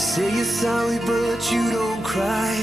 Say you're sorry, but you don't cry.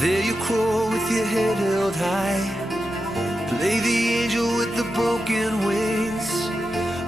There you crawl with your head held high. Play the angel with the broken wings.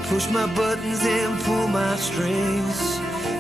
Push my buttons and pull my strings.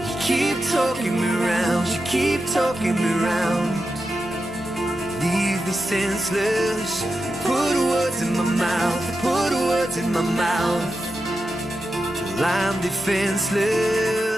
You keep talking me round, you keep talking me round. Leave me senseless. Put words in my mouth, put words in my mouth. Till I'm defenseless.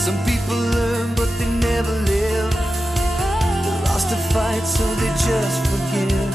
Some people learn, but they never live. They lost a fight, so they just forgive.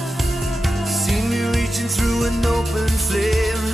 See me reaching through an open flame.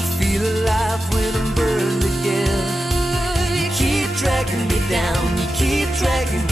I feel alive when I'm burned again. You keep dragging me down, you keep dragging me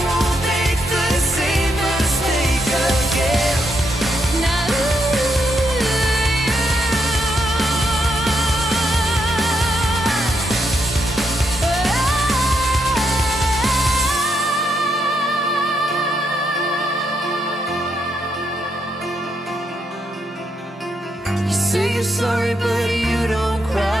You say you're sorry, but you don't cry.